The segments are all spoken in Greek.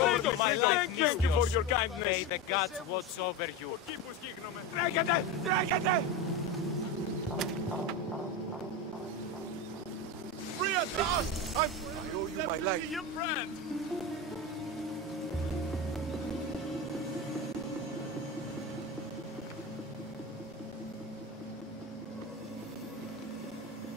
favor, my life Thank you for your kindness. May the gods watch over you. Τρέχετε! Τρέχετε! Free us! I'm... I owe you my life.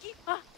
Τι δοκί...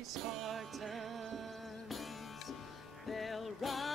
be Spartans. They'll ride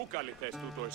Πού καλυθές τούτο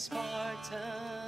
Spartan.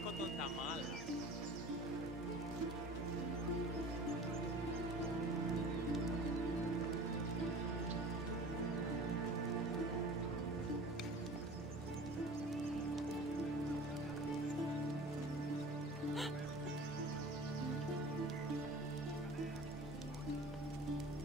Αλόκο τον Ταμάλα.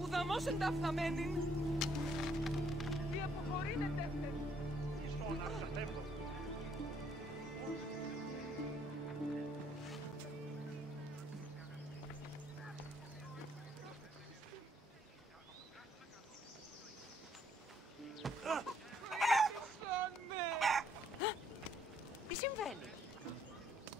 Ουδαμός εν τα φθαμένην.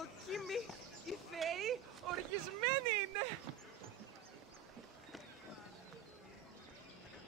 Δοκίμη, οι θεοί οργισμένοι είναι.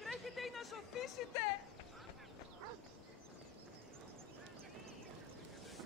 Τρέχετε ή να σωθήσετε;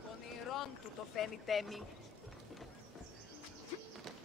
Πονηρών του το φαίνει τέμι.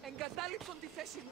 Εγκατάλειψον τη θέση μου.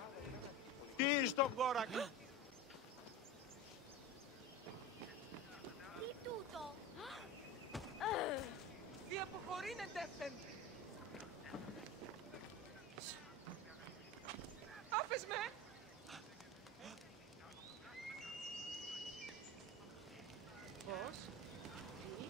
Τι στον κόρακα; Τι τούτο; Τι αποχωρήνεται έφεν. Άφες με. Πώς. Τι.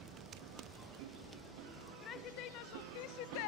Τρέχετε ή να σωθήσετε.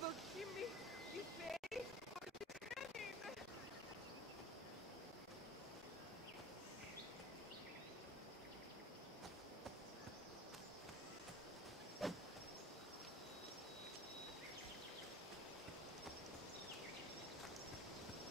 Δοκίμη, οι θεοί οργισμένοι είναι.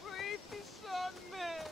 Βοήθησαν με!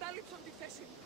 Εγκατάλειψαν τη θέση μου.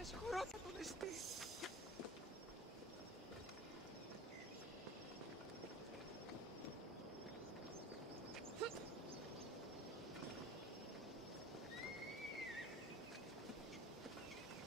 Εσχωρώ θα τον εστί.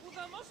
Ουδαμός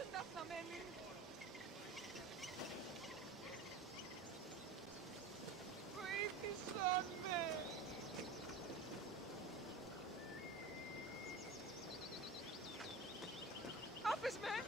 εντάφναμένη.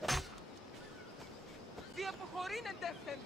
με! Διαποχωρήν εντεύθεν!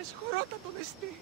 Εσχωρότατον εστί!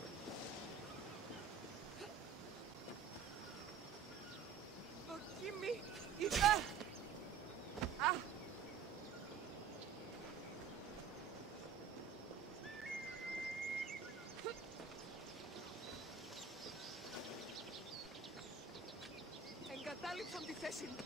Εγκατάλειψαν τη θέση μου.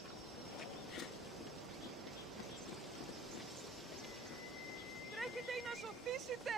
Τρέχετε ή να σωθήσετε!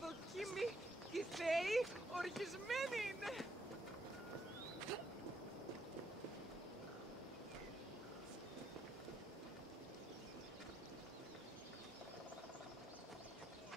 Δοκίμη, οι θεοί οργισμένοι είναι!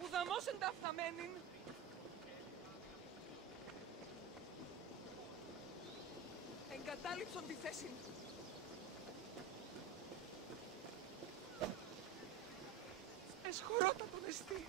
Ουδαμός εν τα φθαμένην. Εγκατάλειψον τη θέση. Εσχωρότατον εστί.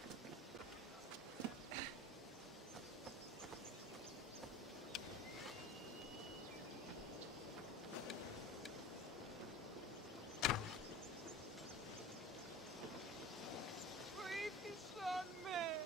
Βοήθησαν με.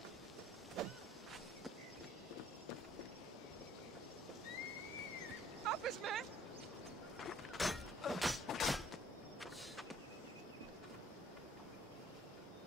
Άφες με.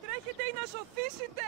Τρέχετε ή να σωθήσετε.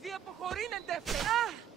Διαποχωρήν εντεύθεν. Α!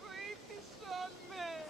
Βοήθησαν με.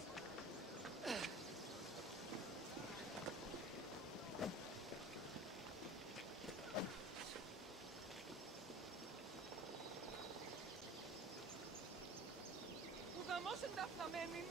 Ουδαμός εν τα φθαμένην.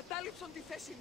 Εγκατάλειψον τη θέση.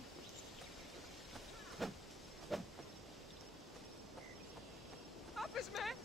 Άφες με.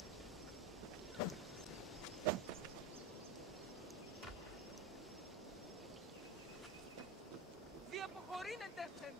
Διαποχωρήν εντεύθεν.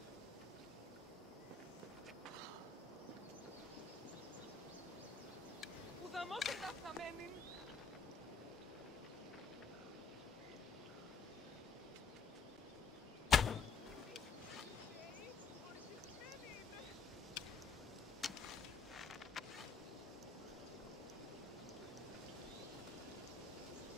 Ουδαμός εν τα φθαμένην.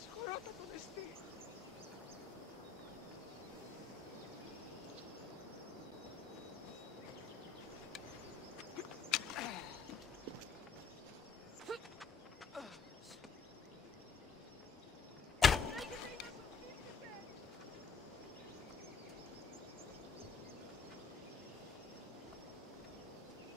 Εσχωρότατον εστί.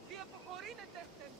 Διαποχωρήν εντεύθεν.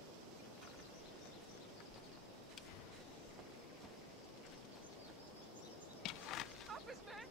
Άφες με.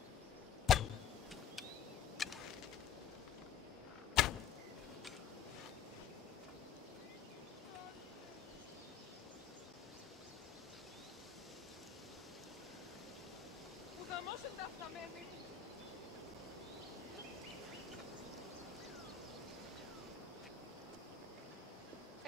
Ουδαμός εν τα φθαμένη.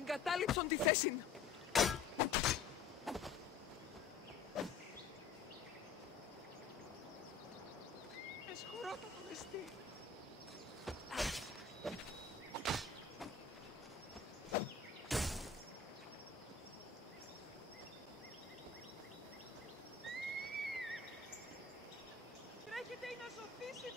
Εγκατάλειψον τη θέση.